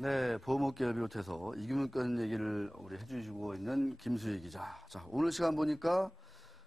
네, 보험업계를 비롯해서 이규문권 얘기를 우리 해주시고 있는 김수희 기자. 자, 오늘 시간 보니까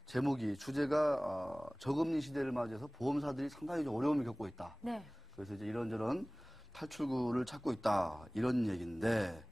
제목이 주제가 어, 저금리 시대를 맞이해서 보험사들이 상당히 좀 어려움을 겪고 있다. 네. 그래서 이제 이런저런 탈출구를 찾고 있다 이런 얘기인데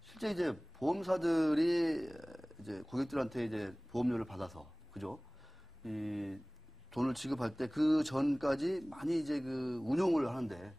실제 이제 보험사들이 이제 고객들한테 이제 보험료를 받아서 그죠? 이 돈을 지급할 때 그 전까지 많이 이제 그 운용을 하는데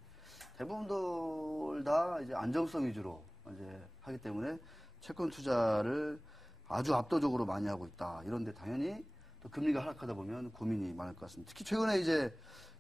대부분들 다 이제 안정성 위주로 이제 하기 때문에 채권 투자를 아주 압도적으로 많이 하고 있다. 이런데 당연히 또 금리가 하락하다 보면 고민이 많을 것 같습니다. 특히 최근에 이제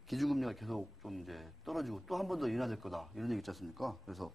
기준금리가 계속 좀 이제 떨어지고 또 한 번 더 인하될 거다. 이런 얘기 있지 않습니까? 그래서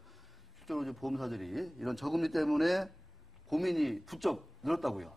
실제로 이제 보험사들이 이런 저금리 때문에 고민이 부쩍 늘었다고요.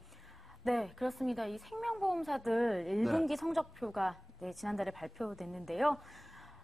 네, 그렇습니다. 이 생명보험사들 1분기 성적표가 네, 지난달에 발표됐는데요.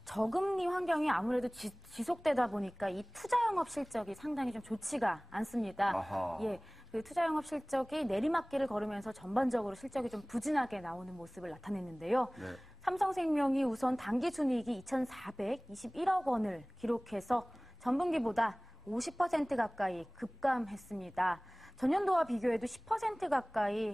저금리 환경이 아무래도 지, 속되다 보니까 이 투자 영업 실적이 상당히 좀 좋지가 않습니다. 아하. 예, 그 투자 영업 실적이 내리막길을 걸으면서 전반적으로 실적이 좀 부진하게 나오는 모습을 나타냈는데요. 네. 삼성생명이 우선 단기 순이익이 2,421억 원을 기록해서 전분기보다 50% 가까이 급감했습니다. 전년도와 비교해도 10% 가까이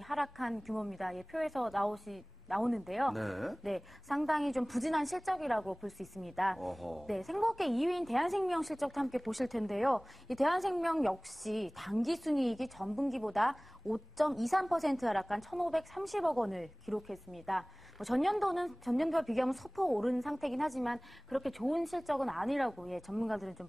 하락한 규모입니다. 예, 표에서 나오시 나오는데요. 네. 네, 상당히 좀 부진한 실적이라고 볼 수 있습니다. 어허. 네, 생각계 2위인 대한생명 실적도 함께 보실 텐데요. 이 대한생명 역시 단기 순이익이 전분기보다 5.23% 하락한 1,530억 원을 기록했습니다. 뭐 전년도는 전년도와 비교하면 소폭 오른 상태긴 하지만 그렇게 좋은 실적은 아니라고 예, 전문가들은 좀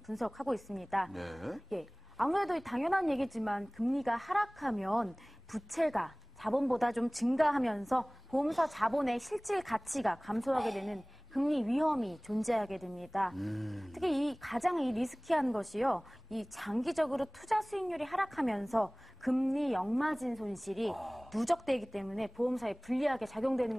분석하고 있습니다. 네. 예, 아무래도 당연한 얘기지만 금리가 하락하면 부채가 자본보다 좀 증가하면서 보험사 자본의 실질 가치가 감소하게 되는 금리 위험이 존재하게 됩니다. 음. 특히 이 가장 이 리스키한 것이요. 이 장기적으로 투자 수익률이 하락하면서 금리 역마진 손실이 누적되기 때문에 보험사에 불리하게 작용되는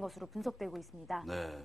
것으로 분석되고 있습니다. 네.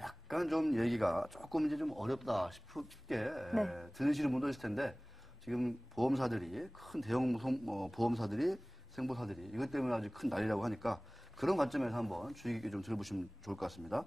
약간 좀 얘기가 조금 이제 좀 어렵다 싶게 네. 들으시는 분도 있을 텐데 지금 보험사들이 큰 대형 송- 어, 보험사들이 생보사들이 이것 때문에 아주 큰 난리라고 하니까 그런 관점에서 한번 주의 깊게 좀 들어보시면 좋을 것 같습니다.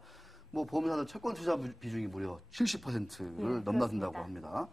뭐 보험사들 채권 투자 비- 비중이 무려 70%를 예, 넘나든다고 그렇습니다. 합니다.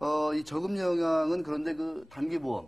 어, 이 저금리 영향은 그런데 그 단기 보험,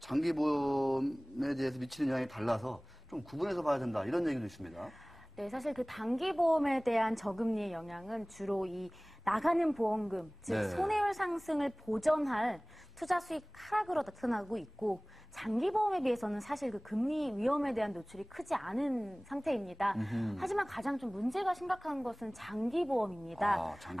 장기 보험에 대해서 미치는 영향이 달라서 좀 구분해서 봐야 된다 이런 얘기도 있습니다. 네, 사실 그 단기 보험에 대한 저금리의 영향은 주로 이 나가는 보험금, 즉 네. 손해율 상승을 보전할 투자 수익 하락으로 나타나고 있고 장기 보험에 비해서는 사실 그 금리 위험에 대한 노출이 크지 않은 상태입니다. 하지만 가장 좀 문제가 심각한 것은 장기 보험입니다. 아, 장기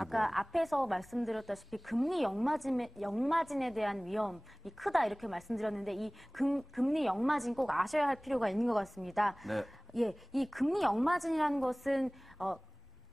아까 보험. 앞에서 말씀드렸다시피 금리 역마진에, 역마진에 대한 위험이 크다 이렇게 말씀드렸는데 이 금, 금리 역마진 꼭 아셔야 할 필요가 있는 것 같습니다. 네. 예, 이 금리 역마진이라는 것은 어,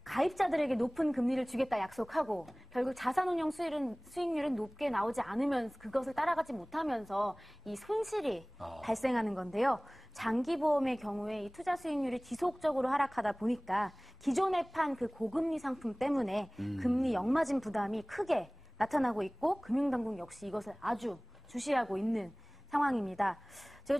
가입자들에게 높은 금리를 주겠다 약속하고 결국 자산운용 수익률은, 수익률은 높게 나오지 않으면 그것을 따라가지 못하면서 이 손실이 아. 발생하는 건데요. 장기 보험의 경우에 이 투자 수익률이 지속적으로 하락하다 보니까 기존에 판 그 고금리 상품 때문에 금리 역마진 부담이 크게 나타나고 있고 금융당국 역시 이것을 아주 주시하고 있는 상황입니다. 제가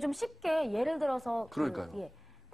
좀 쉽게 예를 들어서 그. 예,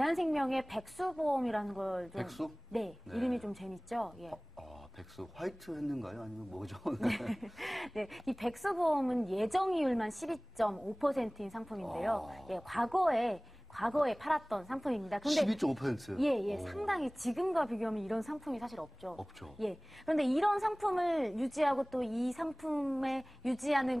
대한생명의 백수보험이라는 걸 좀, 백수? 네, 네. 이름이 좀 재밌죠. 예. 아, 백수 화이트 했는가요? 아니면 뭐죠? 네, 이 백수보험은 예정이율만 12.5%인 상품인데요. 아. 예, 과거에 과거에 팔았던 상품입니다. 근데 12.5%. 예, 예, 오, 상당히 지금과 비교하면 이런 상품이 사실 없죠. 없죠. 예. 그런데 이런 상품을 유지하고 또 이 상품에 유지하는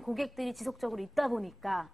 고객들이 지속적으로 있다 보니까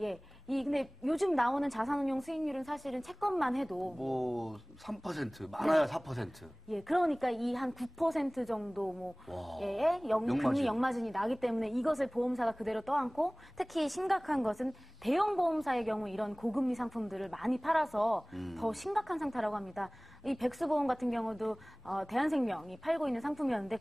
예. 이 근데 요즘 나오는 자산운용 수익률은 사실은 채권만 해도 뭐 3%, 많아야 4%. 예, 그러니까 이 한 9% 정도 뭐, 와. 예, 영, 역마진. 금리 역마진이 나기 때문에 이것을 보험사가 그대로 떠안고 특히 심각한 것은 대형 보험사의 경우 이런 고금리 상품들을 많이 팔아서 음. 더 심각한 상태라고 합니다. 이 백수보험 같은 경우도 어, 대한생명이 팔고 있는 상품이었는데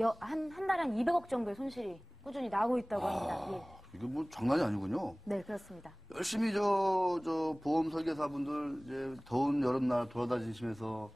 여- 한, 한 달에 한 200억 정도의 손실이 꾸준히 나고 있다고 합니다. 예. 아, 이거 뭐 장난이 아니군요. 네, 그렇습니다. 열심히 저, 저 보험 설계사분들 이제 더운 여름날 돌아다니시면서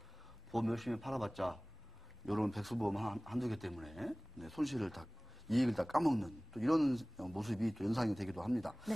보험 열심히 팔아봤자 이런 백수보험 한, 한두 개 때문에 네, 손실을 다, 이익을 다 까먹는 또 이런 모습이 또 연상이 되기도 합니다. 네.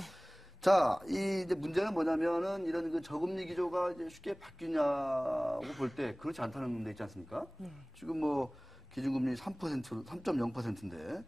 자, 이 이제 문제는 뭐냐면은 이런 그 저금리 기조가 이제 쉽게 바뀌냐고 볼 때 그렇지 않다는 문제 있지 않습니까? 네. 지금 뭐 기준금리 3% 3.0%인데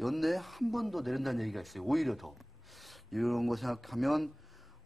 연내에 한 번 더 내린다는 얘기가 있어요. 오히려 더. 이런 거 생각하면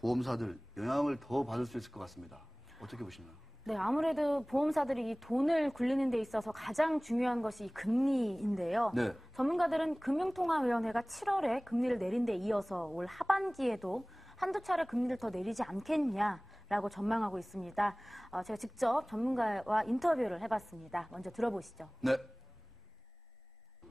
보험사들 영향을 더 받을 수 있을 것 같습니다. 어떻게 보시나요? 네, 아무래도 보험사들이 이 돈을 굴리는 데 있어서 가장 중요한 것이 이 금리인데요. 네. 전문가들은 금융통화위원회가 7월에 금리를 내린 데 이어서 올 하반기에도 한두 차례 금리를 더 내리지 않겠냐라고 전망하고 있습니다. 어, 제가 직접 전문가와 인터뷰를 해봤습니다. 먼저 들어보시죠. 네.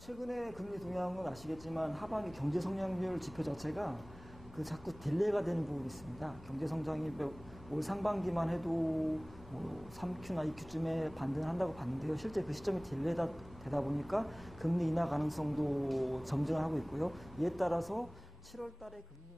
최근에 금리 동향은 아시겠지만 하반기 경제 성장률 지표 자체가 그 자꾸 delay가 되는 부분이 있습니다. 경제 성장이 뭐올 상반기만 해도 뭐 3Q나 2Q쯤에 반등한다고 봤는데요. 실제 그 시점이 delay가 되다 보니까 금리 인하 가능성도 점증을 하고 있고요. 이에 따라서 7월 달에 금리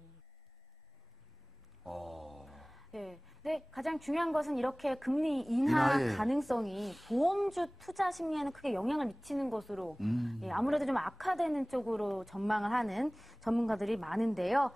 어, 네. 네, 가장 중요한 것은 이렇게 금리 인하 인하에. 가능성이 보험주 투자 심리에는 크게 영향을 미치는 것으로 음. 예, 아무래도 좀 악화되는 쪽으로 전망을 하는 전문가들이 많은데요.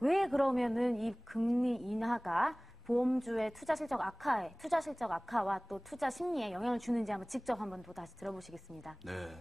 왜 그러면은 이 금리 인하가 보험주의 투자 실적 악화에, 투자 실적 악화와 또 투자 심리에 영향을 주는지 한번 직접 한번 또 다시 들어보시겠습니다. 네.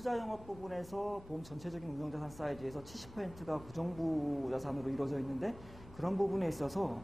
투자 영업 부분에서 보험 전체적인 운용 자산 사이즈에서 70%가 구정부 자산으로 이루어져 있는데 그런 부분에 있어서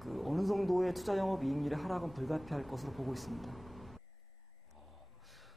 그 어느 정도의 투자 영업 이익률의 하락은 불가피할 것으로 보고 있습니다.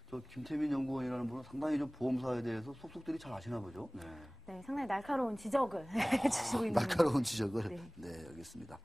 저 김태민 연구원이라는 분은 상당히 좀 보험사에 대해서 속속들이 잘 아시나 보죠. 네. 네, 상당히 날카로운 지적을 해주시고 있는. 날카로운 지적을 네. 네, 여기 있습니다.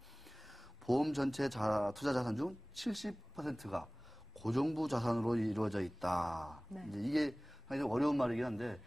보험 전체 자, 투자 자산 중 70%가 고정부 자산으로 이루어져 있다. 네. 이제 이게 좀 어려운 말이긴 한데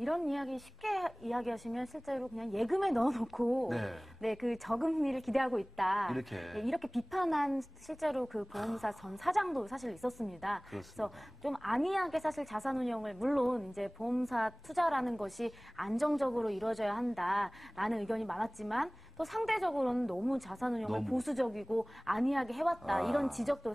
이런 이야기 쉽게 이야기하시면 실제로 그냥 예금에 넣어놓고 네. 네, 그 저금리를 기대하고 있다. 이렇게. 네, 이렇게 비판한 실제로 그 보험사 전 사장도 사실 있었습니다. 그렇습니다. 그래서 좀 안이하게 사실 자산 운용을 물론 이제 보험사 투자라는 것이 안정적으로 이루어져야 한다라는 의견이 많았지만 또 상대적으로는 너무 자산 운용을 너무. 보수적이고 안이하게 해왔다 아. 이런 지적도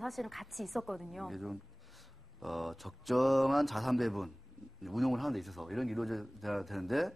사실은 같이 있었거든요. 어, 적정한 자산 배분 운용을 하는 데 있어서 이런 게 이루어져야 되는데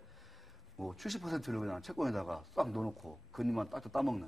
뭐 70%를 그냥 채권에다가 싹 넣어놓고 금리만 딱딱 따먹는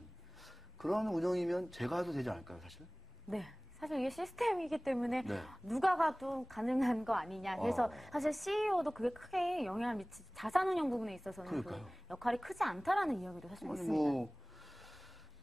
그런 운영이면 제가 해도 되지 않을까요, 사실? 네. 사실 이게 시스템이기 때문에 네. 누가 가도 가능한 거 아니냐. 그래서 어. 사실 CEO도 그게 크게 영향을 미치, 자산 운용 부분에 있어서는 그. 역할이 크지 않다라는 이야기도 사실 아니 있습니다. 뭐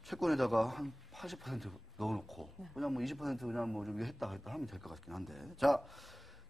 채권에다가 한 80% 넣어놓고 네. 그냥 뭐 20% 그냥 뭐 좀 했다 했다 하면 될 것 같긴 한데 자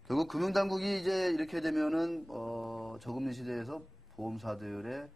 결국 금융당국이 이제 이렇게 되면은 어 저금리 시대에서 보험사들의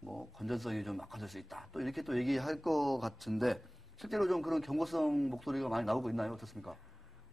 뭐 건전성이 좀 악화될 수 있다 또 이렇게 또 얘기할 것 같은데 실제로 좀 그런 경고성 목소리가 많이 나오고 있나요 어떻습니까?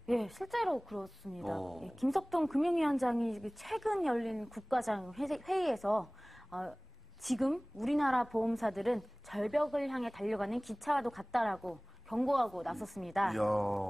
예, 실제로 그렇습니다. 어. 예, 김석동 금융위원장이 그 최근 열린 국가장 회- 회의에서 어, 지금 우리나라 보험사들은 절벽을 향해 달려가는 기차와도 같다라고 경고하고 나섰습니다. 이야.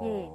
예.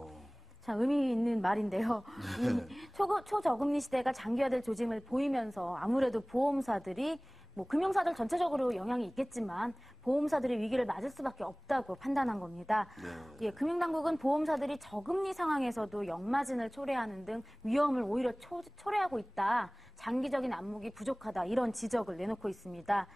참 의미 있는 말인데요. 네. 이 초, 초저금리 시대가 장기화될 조짐을 보이면서 아무래도 보험사들이 뭐 금융사들 전체적으로 영향이 있겠지만 보험사들이 위기를 맞을 수밖에 없다고 판단한 겁니다. 네. 예, 금융당국은 보험사들이 저금리 상황에서도 역마진을 초래하는 등 위험을 오히려 초, 초래하고 있다. 장기적인 안목이 부족하다. 이런 지적을 내놓고 있습니다.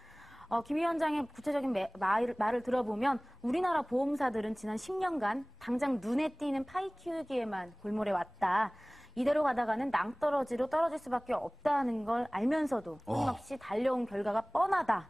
어, 김 위원장의 구체적인 매- 말, 말을 들어보면 우리나라 보험사들은 지난 10년간 당장 눈에 띄는 파이 키우기에만 골몰해 왔다. 이대로 가다가는 낭떠러지로 떨어질 수밖에 없다는 걸 알면서도 와. 끊임없이 달려온 결과가 뻔하다.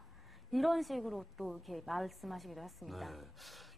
이런 식으로 또 이렇게 말씀하시기도 했습니다. 네.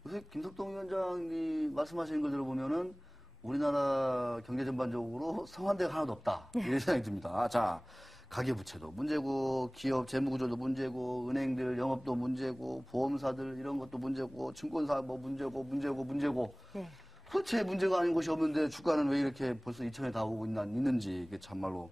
요새 김석동 위원장이 말씀하시는 걸 들어보면은 우리나라 경제 전반적으로 성한대가 하나도 없다. 이런 생각이 듭니다. 자, 가계부채도 문제고, 기업 재무구조도 문제고, 은행들 영업도 문제고, 보험사들 이런 것도 문제고, 증권사 뭐 문제고, 문제고, 문제고. 네. 도대체 문제가 아닌 것이 없는데 주가는 왜 이렇게 벌써 2천에 다 오고 있나, 있는지 이게 참말로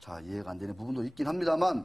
자, 이해가 안 되는 부분도 있긴 합니다만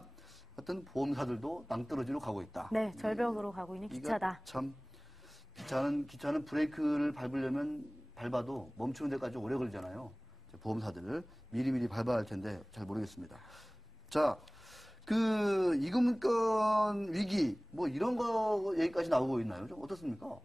하여튼 보험사들도 낭떠러지로 가고 있다. 네, 절벽으로 가고 있는 기차다. 참 기차는 기차는 브레이크를 밟으려면 밟아도 멈추는 데까지 좀 오래 걸리잖아요. 보험사들을 미리미리 밟아야 할 텐데 잘 모르겠습니다. 자, 그 이금권 위기 뭐 이런 거 얘기까지 나오고 있나요? 좀 어떻습니까?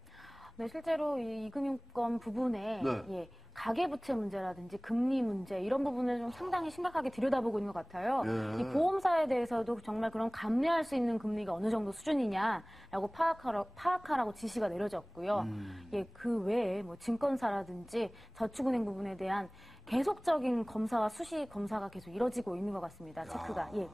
네, 실제로 이 이금융권 부분에 네. 예, 가계부채 문제라든지 금리 문제 이런 부분을 좀 상당히 심각하게 들여다보고 있는 것 같아요. 예. 이 보험사에 대해서도 정말 그런 감내할 수 있는 금리가 어느 정도 수준이냐라고 파악하라, 파악하라고 지시가 내려졌고요. 음. 예, 그 외에 뭐 증권사라든지 저축은행 부분에 대한 계속적인 검사와 수시 검사가 계속 이뤄지고 있는 것 같습니다. 체크가. 예.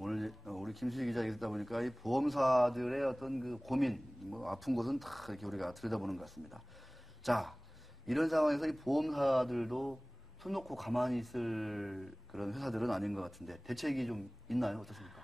오늘 어, 우리 김수희 기자 얘기 듣다 보니까 이 보험사들의 어떤 그 고민, 뭐 아픈 곳은 다 이렇게 우리가 들여다보는 것 같습니다. 자, 이런 상황에서 이 보험사들도 손 놓고 가만히 있을 그런 회사들은 아닌 것 같은데 대책이 좀 있나요? 어떻습니까?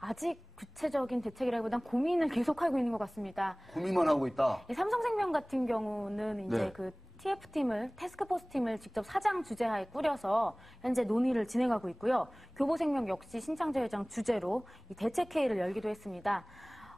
아직 구체적인 대책이라기보단 고민을 계속하고 있는 것 같습니다. 고민만 하고 있다. 이 삼성생명 같은 경우는 이제 네. 그 TF팀을, 태스크포스 팀을 직접 사장 주재하에 꾸려서 현재 논의를 진행하고 있고요. 교보생명 역시 신창재 회장 주재로 이 대책 회의를 열기도 했습니다.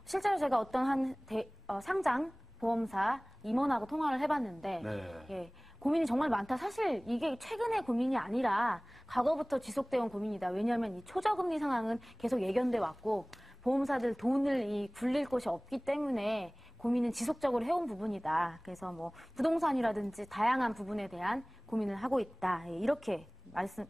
실제로 제가 어떤 한 대- 어, 상장 보험사 임원하고 통화를 해봤는데 네. 예, 고민이 정말 많다. 사실 이게 최근의 고민이 아니라 과거부터 지속되어 온 고민이다. 왜냐하면 이 초저금리 상황은 계속 예견돼 왔고 보험사들 돈을 이 굴릴 곳이 없기 때문에 고민은 지속적으로 해온 부분이다. 그래서 뭐 부동산이라든지 다양한 부분에 대한 고민을 하고 있다. 예, 이렇게 말씀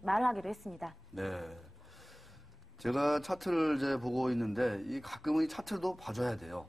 말하기로 했습니다. 네. 제가 차트를 이제 보고 있는데 이 가끔은 이 차트도 봐줘야 돼요.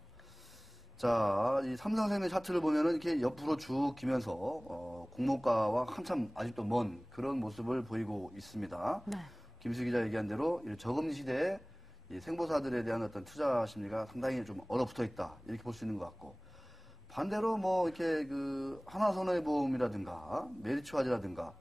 자, 이 삼성생명 차트를 보면은 이렇게 옆으로 쭉 기면서 어, 공모가와 한참 아직도 먼 그런 모습을 보이고 있습니다. 네. 김수 기자 얘기한 대로 이 저금리 시대에 이 생보사들에 대한 어떤 투자 심리가 상당히 좀 얼어붙어 있다 이렇게 볼 수 있는 것 같고 반대로 뭐 이렇게 그 하나손해보험이라든가 메리츠화재라든가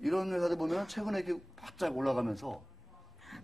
이런 회사들 보면 최근에 이렇게 바짝 올라가면서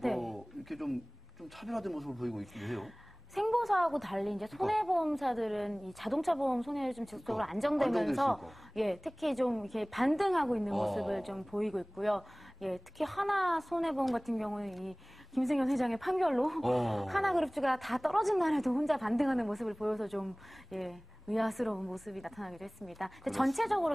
뭐 이렇게 좀, 좀 차별화된 모습을 보이고 있기도 해요. 생보사하고 달리 이제 손해보험사들은 이 자동차 보험 손해율이 좀 지속적으로 그러니까 안정되면서 안정돼 예, 특히 좀 이렇게 반등하고 있는 어. 모습을 좀 보이고 있고요. 예, 특히 하나 손해보험 같은 경우는 이 김승현 회장의 판결로 어. 하나그룹주가 다 떨어진 날에도 혼자 반등하는 모습을 보여서 좀 예, 의아스러운 모습이 나타나기도 했습니다. 근데 그렇습니다. 전체적으로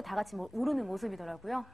다 같이 뭐 오르는 모습이더라고요.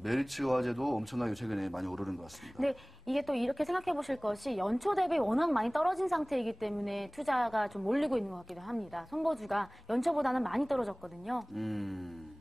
메리츠 화재도 엄청나게 최근에 많이 오르는 것 같습니다. 근데 이게 또 이렇게 생각해 보실 것이 연초 대비 워낙 많이 떨어진 상태이기 때문에 투자가 좀 몰리고 있는 것 같기도 합니다. 선보주가 연초보다는 많이 떨어졌거든요. 음,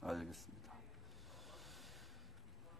알겠습니다.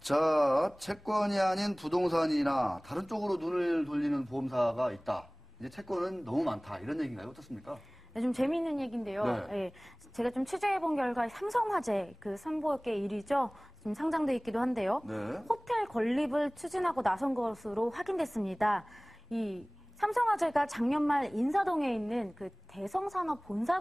자, 채권이 아닌 부동산이나 다른 쪽으로 눈을 돌리는 보험사가 있다. 이제 채권은 너무 많다. 이런 얘기인가요? 어떻습니까? 네, 좀 재미있는 얘기인데요. 네. 예, 제가 좀 취재해 본 결과 삼성화재 그 선보업계 일이죠. 지금 상장돼 있기도 한데요. 네. 호텔 건립을 추진하고 나선 것으로 확인됐습니다. 이 삼성화재가 작년 말 인사동에 있는 그 대성산업 본사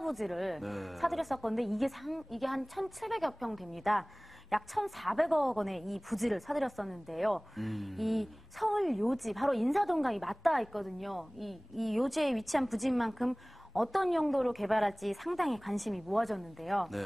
부지를 네. 사들였었건데 이게 상 이게 한 1,700여 평 됩니다. 약 1,400억 원의 이 부지를 사들였었는데요. 음. 이 서울 요지 바로 인사동과 이 맞닿아 있거든요. 이, 이 요지에 위치한 부지인 만큼 어떤 용도로 개발할지 상당히 관심이 모아졌는데요. 네.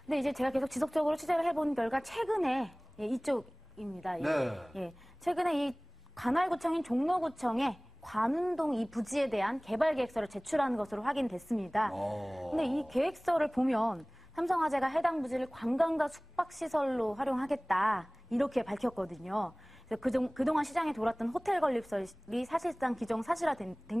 근데 이제 제가 계속 지속적으로 취재를 해본 결과 최근에 예, 이쪽입니다. 예. 네. 예, 최근에 이 관할구청인 종로구청에 관운동 이 부지에 대한 개발 계획서를 제출한 것으로 확인됐습니다. 어. 근데 이 계획서를 보면 삼성화재가 해당 부지를 관광과 숙박시설로 활용하겠다 이렇게 밝혔거든요. 그래서 그동, 그동안 시장에 돌았던 호텔 건립설이 사실상 기정 사실화된 된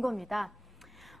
겁니다.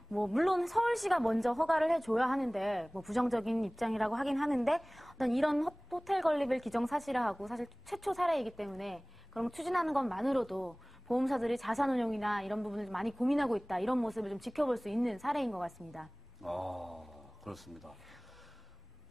뭐 물론 서울시가 먼저 허가를 해줘야 하는데 뭐 부정적인 입장이라고 하긴 하는데 어떤 이런 호- 호텔 건립을 기정사실화하고 사실 최초 사례이기 때문에 거 추진하는 것만으로도 보험사들이 자산운용이나 이런 부분을 좀 많이 고민하고 있다 이런 모습을 좀 지켜볼 수 있는 사례인 것 같습니다. 아, 그렇습니다.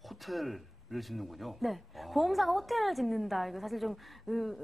호텔을 짓는군요. 네. 아. 보험사가 호텔을 짓는다. 이거 사실 좀, 의,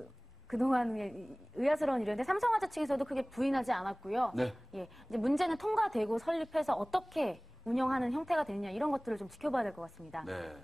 그동안 의- 의아스러운 일인데 삼성화재 측에서도 크게 부인하지 않았고요. 네. 예. 이제 문제는 통과되고 설립해서 어떻게 운영하는 형태가 되느냐 이런 것들을 좀 지켜봐야 될 것 같습니다. 네.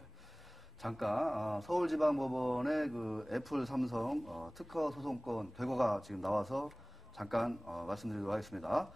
잠깐 아, 서울지방법원의 그 애플 삼성 어, 특허 소송권 결과가 지금 나와서 잠깐 어, 말씀드리도록 하겠습니다.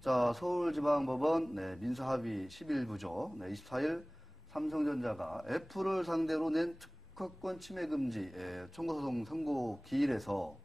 자, 서울지방법원 네, 민사합의 11부죠. 네, 24일 삼성전자가 애플을 상대로 낸 특허권 침해 금지 예, 청구 소송 선고 기일에서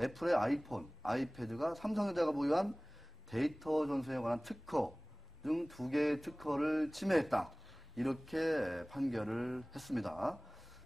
애플의 아이폰, 아이패드가 삼성전자가 보유한 데이터 전송에 관한 특허 등 두 개의 특허를 침해했다. 이렇게 판결을 했습니다.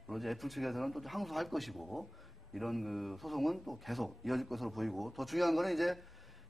물론 이제 애플 측에서는 또 항소할 것이고 이런 그 소송은 또 계속 이어질 것으로 보이고 더 중요한 거는 이제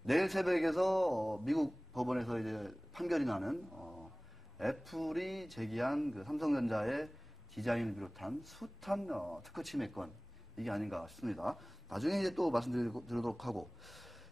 내일 새벽에서 어, 미국 법원에서 이제 판결이 나는 어, 애플이 제기한 그 삼성전자의 디자인을 비롯한 숱한 어, 특허 침해권 이게 아닌가 싶습니다. 나중에 이제 또 말씀드리도록 하고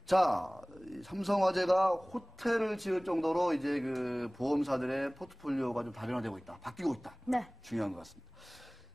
자, 이 삼성화재가 호텔을 지을 정도로 이제 그 보험사들의 포트폴리오가 좀 다변화되고 있다. 바뀌고 있다. 네. 중요한 것 같습니다.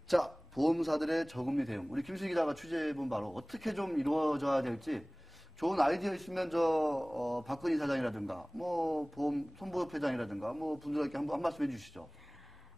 자, 보험사들의 저금리 대응. 우리 김수 기자가 취재해본 바로 어떻게 좀 이루어져야 될지 좋은 아이디어 있으면 저 어, 박근희 사장이라든가 뭐 보험 손보섭 회장이라든가 뭐 분들에게 한번 한 말씀 해주시죠.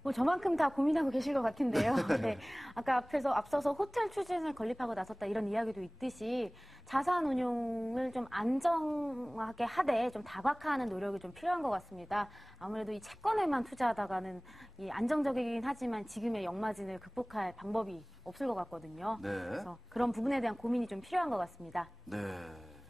뭐 저만큼 다 고민하고 계실 것 같은데요. 네. 아까 앞에서 앞서서 호텔 추진을 건립하고 나섰다 이런 이야기도 있듯이 자산 운용을 좀 안정하게 하되 좀 다각화하는 노력이 좀 필요한 것 같습니다. 아무래도 이 채권에만 투자하다가는 이 안정적이긴 하지만 지금의 역마진을 극복할 방법이 없을 것 같거든요. 네. 그래서 그런 부분에 대한 고민이 좀 필요한 것 같습니다. 네,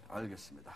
알겠습니다.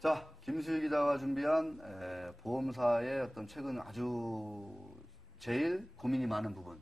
자, 김수희 기자가 준비한 에, 보험사의 어떤 최근 아주 제일 고민이 많은 부분,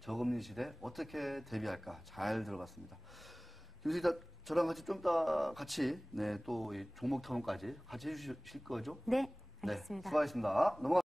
저금리 시대 어떻게 대비할까 잘 들어봤습니다. 김수희 기자, 저랑 같이 좀 이따 같이 네, 또이 종목 토론까지 같이 해주실 거죠? 네, 알겠습니다. 네, 수고하셨습니다. 넘어가.